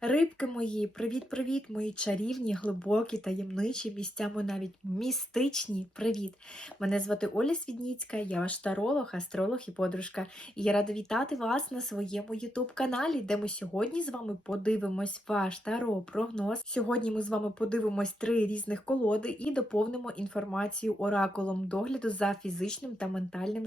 Рибки мої, привіт-привіт, мої чарівні, глибокі, таємничі, місцями навіть містичні. Привіт! Мене звати Оля Свідніцька, я ваш таролог, астролог і подружка. І я рада вітати вас на своєму ютуб-каналі, де ми сьогодні з вами подивимось ваш таро-прогноз. Сьогодні ми з вами подивимось три різних колоди і доповнимо інформацію оракулом догляду за фізичним та ментальним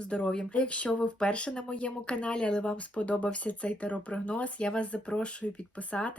здоров'ям. А Якщо ви вперше на моєму каналі, але вам сподобався цей таро-прогноз, я вас запрошую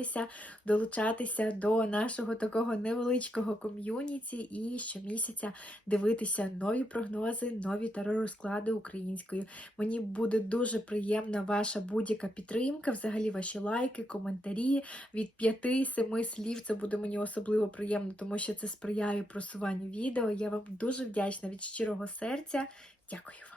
підписатися, долучатися до нашого такого невеличкого ком'юніті і щомісяця дивитися нові прогнози, нові таро-розклади українською. Мені буде дуже приємна ваша будь-яка підтримка, взагалі ваші лайки, коментарі від 5-7 слів. Це буде мені особливо приємно, тому що це сприяє просуванню відео. Я вам дуже вдячна від щирого серця. Дякую вам.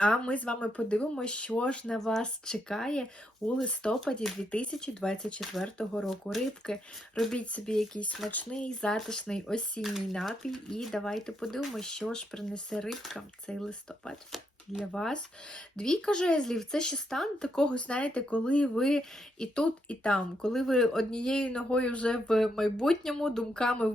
А ми з вами подивимося, що ж на вас чекає у листопаді 2024 року. Рибки, робіть собі якийсь смачний, затишний осінній напій, і давайте подивимося, що ж принесе рибкам цей листопад. Для вас. Двійка жезлів це ще стан такого, знаєте, коли ви і тут, і там, коли ви однією ногою вже в майбутньому, думками в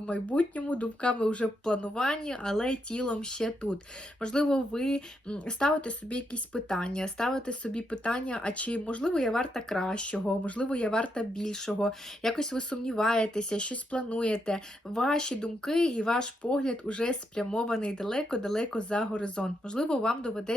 майбутньому, думками вже в плануванні, але тілом ще тут. Можливо, ви ставите собі якісь питання, ставите собі питання, а чи можливо я варта кращого, можливо, я варта більшого. Якось ви сумніваєтеся, щось плануєте. Ваші думки і ваш погляд уже спрямований далеко-далеко за горизонт. Можливо, вам доведеться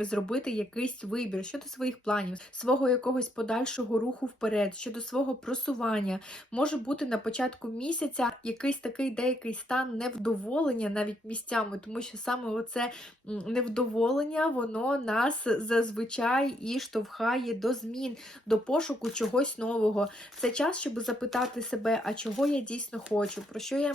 зробити якийсь вибір щодо своїх планів, свого якогось подальшого руху вперед, щодо свого просування. Може бути на початку місяця якийсь такий деякий стан невдоволення навіть місцями, тому що саме оце невдоволення, воно нас зазвичай і штовхає до змін, до пошуку чогось нового. Це час, щоб запитати себе, а чого я дійсно хочу, про що я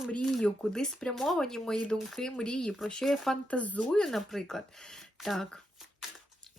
мрію, куди спрямовані мої думки, мрії, про що я фантазую, наприклад. Так.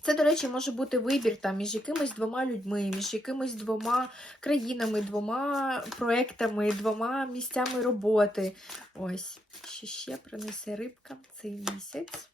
Це, до речі, може бути вибір там між якимись двома людьми, між якимись двома країнами, двома проектами, двома місцями роботи. Ось, що ще принесе рибка цей місяць.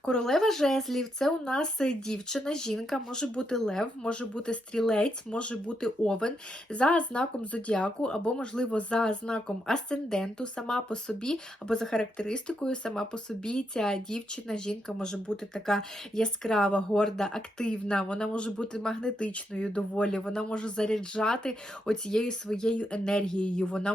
Королева жезлів це у нас дівчина, жінка, може бути лев, може бути стрілець, може бути овен. За знаком зодіаку, або, можливо, за знаком асценденту сама по собі, або за характеристикою сама по собі. Ця дівчина, жінка може бути така яскрава, горда, активна, вона може бути магнетичною доволі, вона може заряджати оцією своєю енергією, вона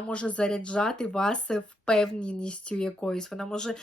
може заряджати вас впевненістю якоюсь, вона може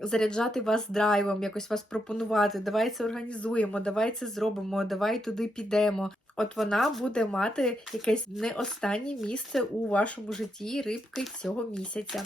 заряджати вас драйвом, якось вас пропонувати. Давай це організуємо, давай це зробимо, давай туди підемо. От вона буде мати якесь не останнє місце у вашому житті рибки цього місяця.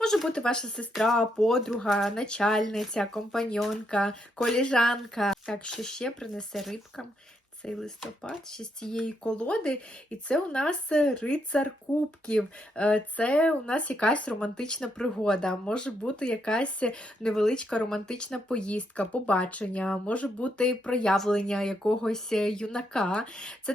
Може бути ваша сестра, подруга, начальниця, компаньонка, коліжанка. Так, що ще принесе рибкам цей листопад ще з цієї колоди. І це у нас рицар кубків. Е, це у нас якась романтична пригода, може бути якась невеличка романтична поїздка, побачення, може бути проявлення якогось юнака. Це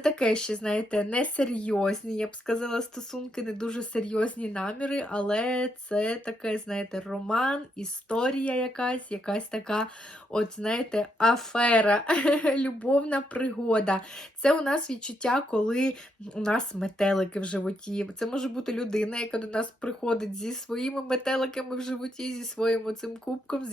таке, ще, знаєте, несерйозні, я б сказала, стосунки, не дуже серйозні наміри, але це таке, знаєте, роман, історія якась, якась така, от, знаєте, афера, любовна пригода пригода. Це у нас відчуття, коли у нас метелики в животі. Це може бути людина, яка до нас приходить зі своїми метеликами в животі, зі своїм цим кубком, з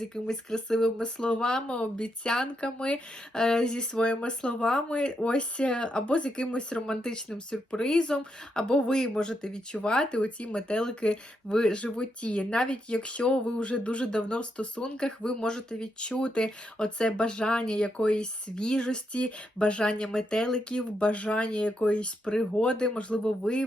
якимись красивими словами, обіцянками, е, зі своїми словами, ось, е, або з якимось романтичним сюрпризом, або ви можете відчувати оці метелики в животі. Навіть якщо ви вже дуже давно в стосунках, ви можете відчути оце бажання якоїсь свіжості, бажання бажання метеликів, бажання якоїсь пригоди, можливо, ви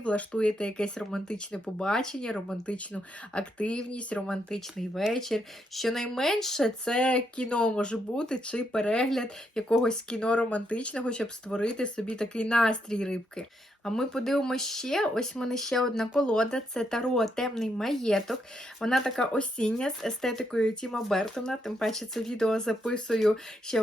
влаштуєте якесь романтичне побачення, романтичну активність, романтичний вечір. Щонайменше це кіно може бути, чи перегляд якогось кіно романтичного, щоб створити собі такий настрій рибки. А ми подивимося ще, ось в мене ще одна колода це Таро Темний маєток. Вона така осіння з естетикою Тіма Бертона. Тим паче це відео записую ще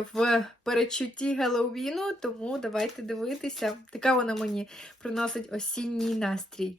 в перечутті Геловіну, тому давайте дивитися. Така вона мені приносить осінній настрій.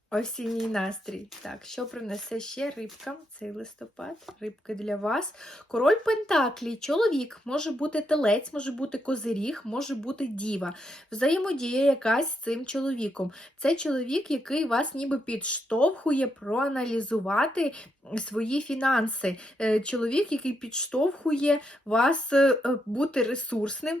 Осінній настрій. Так, що принесе ще рибкам цей листопад? Рибки для вас. Король Пентаклі, чоловік, може бути телець, може бути козиріг, може бути діва. Взаємодія якась з цим чоловіком. Це чоловік, який вас ніби підштовхує проаналізувати свої фінанси. Е, Чоловік, який підштовхує вас е, е, бути ресурсним.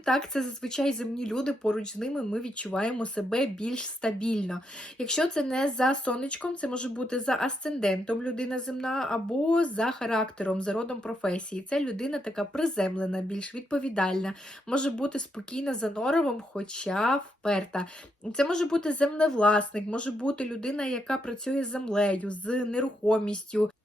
Так, це зазвичай земні люди. Поруч з ними ми відчуваємо себе більш стабільно. Якщо це не за сонечком, це може бути за асцендентом людина земна, або за характером, за родом професії. Це людина така приземлена, більш відповідальна, може бути спокійна за норовом, хоча вперта. Це може бути землевласник, може бути людина, яка працює з землею, з нерухомістю,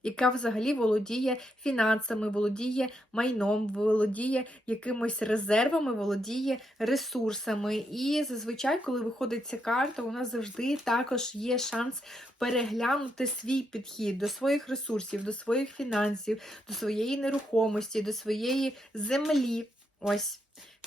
яка взагалі володіє фінансами, володіє майном, володіє якимось резервами, володіє ресурсами. І зазвичай, коли виходить ця карта, у нас завжди також є шанс переглянути свій підхід до своїх ресурсів, до своїх фінансів, до своєї нерухомості, до своєї землі. Ось.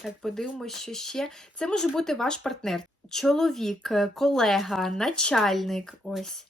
Так, подивимося, що ще. Це може бути ваш партнер, чоловік, колега, начальник. Ось.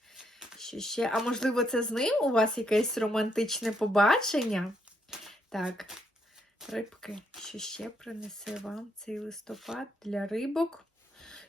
Що ще? А можливо, це з ним у вас якесь романтичне побачення? Так, рибки, що ще принесе вам цей листопад для рибок?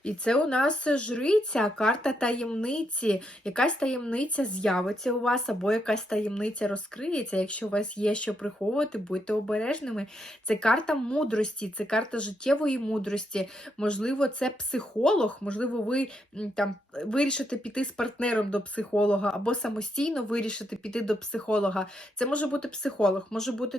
І це у нас жриця, карта таємниці. Якась таємниця з'явиться у вас, або якась таємниця розкриється. Якщо у вас є що приховувати, будьте обережними. Це карта мудрості, це карта життєвої мудрості. Можливо, це психолог, можливо, ви там вирішите піти з партнером до психолога, або самостійно вирішите піти до психолога. Це може бути психолог, може бути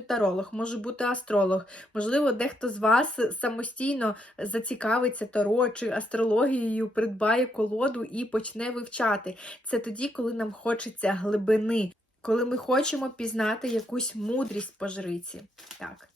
таролог, може бути астролог. Можливо, дехто з вас самостійно зацікавиться таро чи астрологією, придбає колоду і почне вивчати. Це тоді, коли нам хочеться глибини, коли ми хочемо пізнати якусь мудрість по жриці. Так.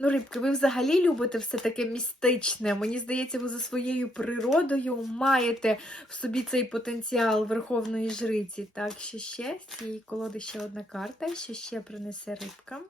Ну, рибки, ви взагалі любите все таке містичне. Мені здається, ви за своєю природою маєте в собі цей потенціал Верховної Жриці. Так, що ще? З цієї колоди ще одна карта, що ще принесе рибка.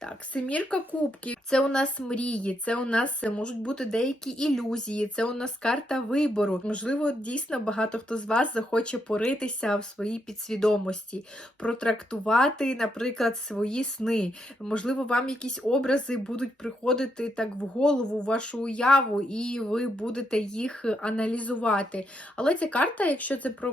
Так, семірка кубків. Це у нас мрії, це у нас можуть бути деякі ілюзії, це у нас карта вибору. Можливо, дійсно багато хто з вас захоче поритися в своїй підсвідомості, протрактувати, наприклад, свої сни. Можливо, вам якісь образи будуть приходити так в голову, в вашу уяву, і ви будете їх аналізувати. Але ця карта, якщо це про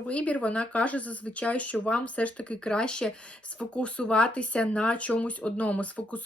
вибір, вона каже зазвичай, що вам все ж таки краще сфокусуватися на чомусь одному, сфокусуватися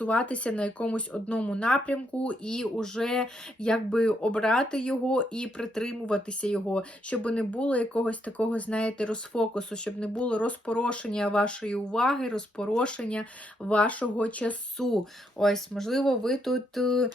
на якомусь одному напрямку і уже якби обрати його і притримуватися його, щоб не було якогось такого, знаєте, розфокусу, щоб не було розпорошення вашої уваги, розпорошення вашого часу. Ось, можливо, ви тут е,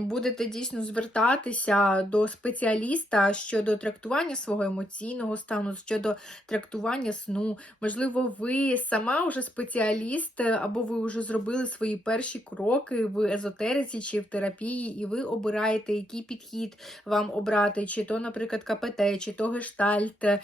будете дійсно звертатися до спеціаліста щодо трактування свого емоційного стану, щодо трактування сну. Можливо, ви сама вже спеціаліст, або ви вже зробили свої перші кроки в езотериці чи в терапії, і ви обираєте, який підхід вам обрати, чи то, наприклад, КПТ, чи то гештальт, е,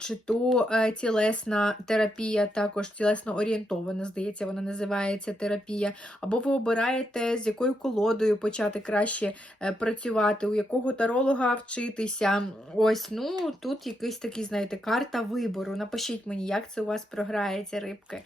чи то е, тілесна терапія, також тілесно орієнтована, здається, вона називається терапія. Або ви обираєте, з якою колодою почати краще е, працювати, у якого таролога вчитися. Ось, ну тут якийсь такий, знаєте, карта вибору. Напишіть мені, як це у вас програється, рибки.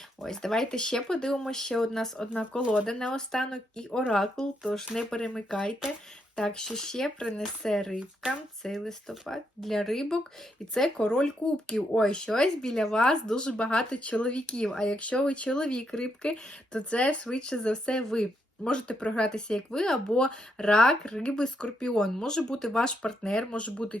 Ось, давайте ще подивимося, ще у нас одна колода наостанок і оракул, тож не перемикайте. Так, що ще принесе рибкам цей листопад для рибок. І це король кубків. Ой, щось біля вас дуже багато чоловіків. А якщо ви чоловік рибки, то це швидше за все ви. Можете програтися, як ви, або рак, риби, скорпіон. Може бути ваш партнер, може бути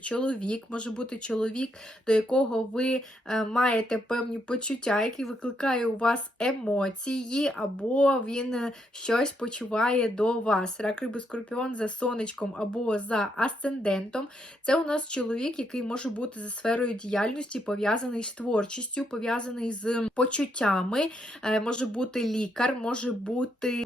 чоловік, може бути чоловік, до якого ви е, маєте певні почуття, які викликає у вас емоції, або він е, щось почуває до вас. Рак, риби, скорпіон за сонечком або за асцендентом. Це у нас чоловік, який може бути за сферою діяльності, пов'язаний з творчістю, пов'язаний з почуттями. Е, Може бути лікар, може бути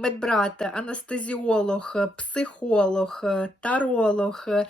медбрат анестезіолог, психолог, таролог, е,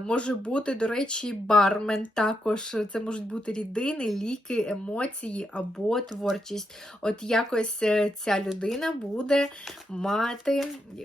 може бути, до речі, бармен також. Це можуть бути рідини, ліки, емоції або творчість. От якось е, ця людина буде мати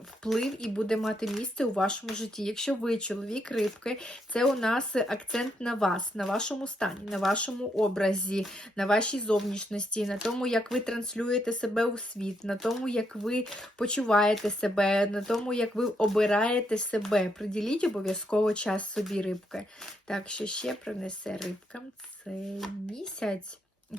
вплив і буде мати місце у вашому житті. Якщо ви чоловік рибки, це у нас акцент на вас, на вашому стані, на вашому образі, на вашій зовнішності, на тому, як ви транслюєте себе у світ, на тому, як ви почуваєте себе, на тому, як ви обираєте себе. Приділіть обов'язково час собі рибки. Так, що ще принесе рибкам цей місяць.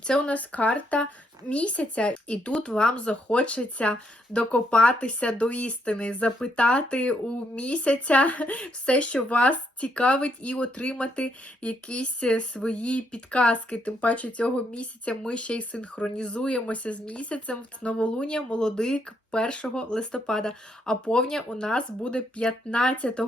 Це у нас карта місяця, і тут вам захочеться докопатися до істини, запитати у місяця все, що вас цікавить, і отримати якісь е, свої підказки. Тим паче цього місяця ми ще й синхронізуємося з місяцем. Новолуння молодик 1 листопада, а повня у нас буде 15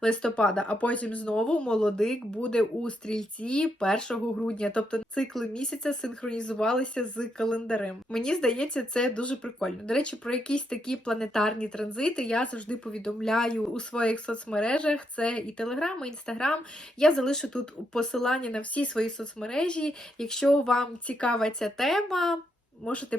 листопада, а потім знову молодик буде у стрільці 1 грудня. Тобто цикли місяця синхронізувалися з календарем. Мені здається, це дуже прикольно. До речі, про якісь такі планетарні транзити я завжди повідомляю у своїх соцмережах. Це і Телеграм, і Інстаграм. Я залишу тут посилання на всі свої соцмережі. Якщо вам цікава ця тема. Можете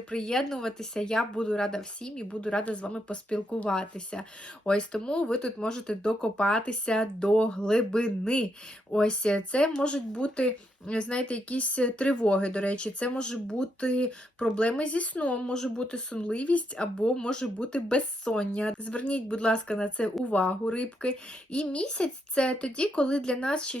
приєднуватися, я буду рада всім і буду рада з вами поспілкуватися. Ось тому ви тут можете докопатися до глибини. Ось це можуть бути, знаєте, якісь тривоги, до речі, це може бути проблеми зі сном, може бути сонливість або може бути безсоння. Зверніть, будь ласка, на це увагу, рибки. І місяць це тоді, коли для нас ще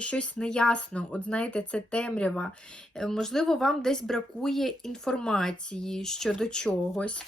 щось неясно. От знаєте, це темрява. Е, Можливо, вам десь бракує інформації щодо чогось.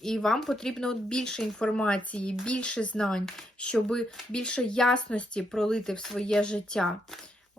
І вам потрібно от більше інформації, більше знань, щоб більше ясності пролити в своє життя.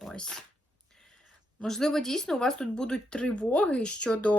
Ось. Можливо, дійсно, у вас тут будуть тривоги щодо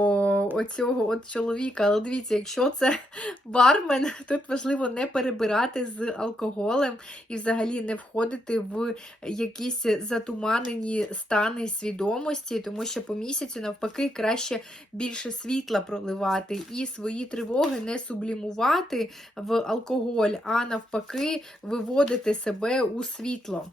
оцього от чоловіка. Але дивіться, якщо це бармен, тут важливо не перебирати з алкоголем і взагалі не входити в якісь затуманені стани свідомості, тому що по місяцю, навпаки, краще більше світла проливати і свої тривоги не сублімувати в алкоголь, а навпаки, виводити себе у світло.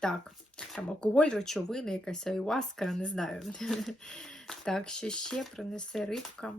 Так. Там алкоголь, речовини, якась айваска, не знаю. Так, що ще принесе рибка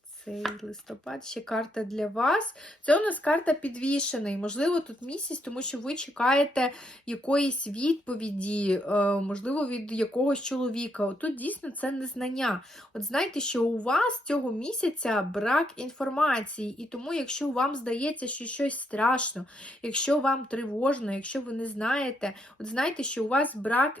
цей листопад. Ще карта для вас. Це у нас карта підвішений. Можливо, тут місяць, тому що ви чекаєте якоїсь відповіді, е, можливо, від якогось чоловіка. Отут дійсно це незнання. От знаєте, що у вас цього місяця брак інформації, і тому, якщо вам здається, що щось страшно, якщо вам тривожно, якщо ви не знаєте, от знайте, що у вас брак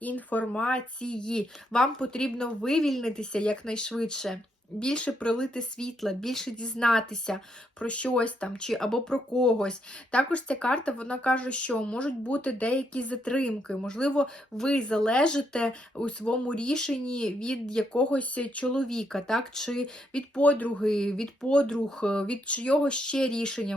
інформації. Вам потрібно вивільнитися якнайшвидше. Більше пролити світла, більше дізнатися про щось там чи або про когось. Також ця карта вона каже, що можуть бути деякі затримки. Можливо, ви залежите у своєму рішенні від якогось чоловіка, так, чи від подруги, від подруг, від чийого ще рішення.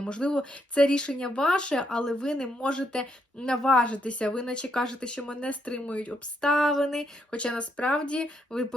Можливо, це рішення ваше, але ви не можете наважитися. Ви наче кажете, що мене стримують обставини. Хоча насправді ви,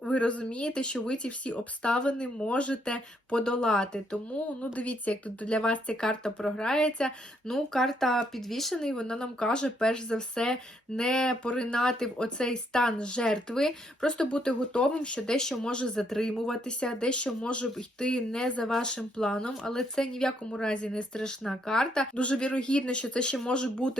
ви розумієте, що ви ці всі обставини можете подолати. Тому, ну, дивіться, як тут для вас ця карта програється. Ну, карта підвішений, вона нам каже, перш за все, не поринати в оцей стан жертви, просто бути готовим, що дещо може затримуватися, дещо може йти не за вашим планом, але це ні в якому разі не страшна карта. Дуже вірогідно, що це ще може бути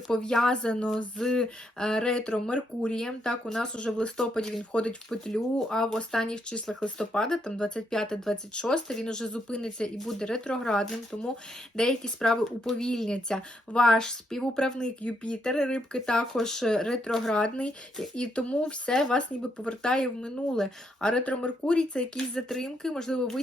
пов'язано з е, ретро Меркурієм. Так, у нас уже в листопаді він входить в петлю, а в останніх числах листопада, там 25-26, він уже зупиниться і буде ретроградним, тому деякі справи уповільняться. Ваш співуправник Юпітер, рибки також ретроградний, і тому все вас ніби повертає в минуле. А ретро Меркурій це якісь затримки, можливо, ви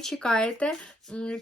чекаєте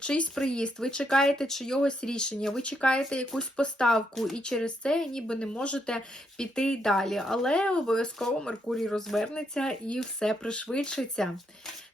чийсь приїзд, ви чекаєте чийогось рішення, ви чекаєте якусь поставку, і через це ніби не можете піти далі. Але обов'язково Меркурій розвернеться і все пришвидшиться.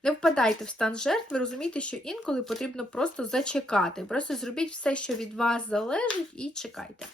Не впадайте в стан жертви, розумійте, що інколи потрібно просто зачекати. Просто зробіть все, що від вас залежить, і чекайте.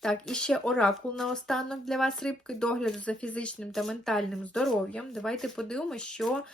Так, і ще оракул наостанок для вас, рибки, догляду за фізичним та ментальним здоров'ям. Давайте подивимося, що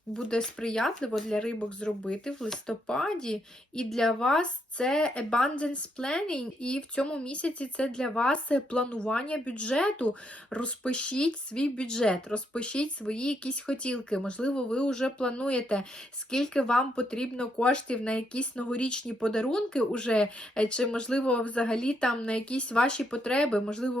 буде сприятливо для рибок зробити в листопаді. І для вас це abundance planning, і в цьому місяці це для вас планування бюджету. Розпишіть свій бюджет, розпишіть свої якісь хотілки. Можливо, ви вже плануєте, скільки вам потрібно коштів на якісь новорічні подарунки, уже, е, чи, можливо, взагалі там на якісь ваші потреби. Можливо,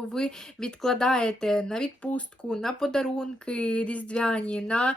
ви відкладаєте на відпустку, на подарунки різдвяні, на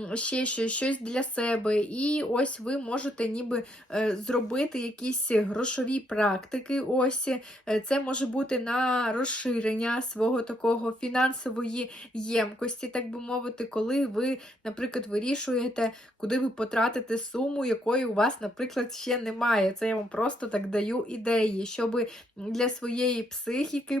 ще щось, щось для себе. І ось ви можете ніби е, зробити якісь грошові практики. Ось е, це може бути на розширення свого такого фінансової ємкості, так би мовити, коли ви, наприклад, вирішуєте, куди ви потратите суму, якої у вас, наприклад, ще немає. Це я вам просто так даю ідеї, щоб для своєї психіки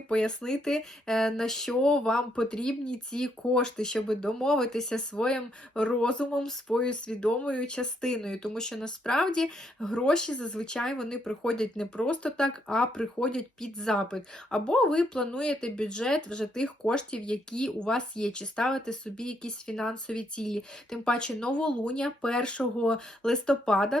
пояснити, е, на що вам потрібні ці кошти, щоб домовитися своїм розумом, своєю свідомою частиною. Тому що насправді гроші зазвичай вони приходять не просто так, а приходять під запит. Або ви плануєте бюджет вже тих коштів, які у вас є, чи ставите собі якісь фінансові цілі. Тим паче новолуння 1 листопада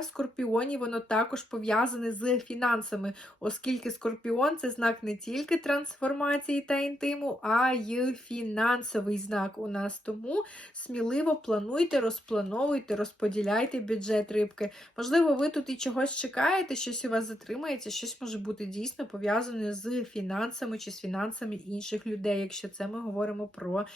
в Скорпіоні воно також пов'язане з фінансами, оскільки Скорпіон це знак не тільки трансформації та інтиму, а й фінансовий знак у нас. Тому сміливо плануйте, розплановуйте, розподіляйте бюджет рибки. Можливо, ви тут і чогось чекаєте, щось у вас затримається, щось може бути дійсно пов'язане з фінансами чи з фінансами інших людей, якщо це ми говоримо про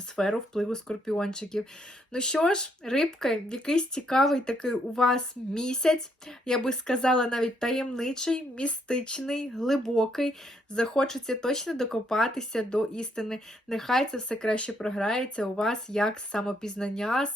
сферу впливу скорпіончиків. Ну що ж, рибка, якийсь цікавий такий у вас місяць, я би сказала, навіть таємничий, містичний, глибокий. Захочеться точно докопатися до істини. Нехай це все краще програється у вас як самопізнання,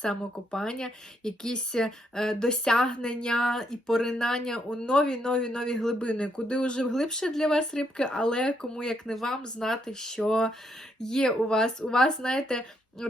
самокопання, якісь е, досягнення і поринання у нові, нові, нові глибини, куди вже глибше для вас рибки, але кому як не вам знати, що є у вас. У вас, знаєте,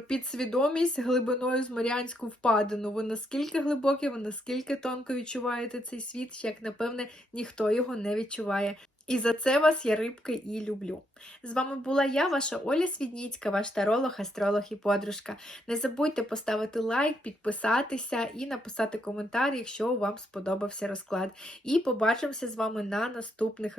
підсвідомість глибиною з Маріанську впадину. Ви наскільки глибокі, ви наскільки тонко відчуваєте цей світ, як, напевне, ніхто його не відчуває. І за це вас я рибки і люблю. З вами була я, ваша Оля Свідніцька, ваш таролог, астролог і подружка. Не забудьте поставити лайк, підписатися і написати коментар, якщо вам сподобався розклад. І побачимося з вами на наступних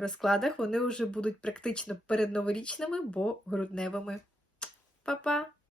розкладах. Вони вже будуть практично передноворічними, бо грудневими. Па-па!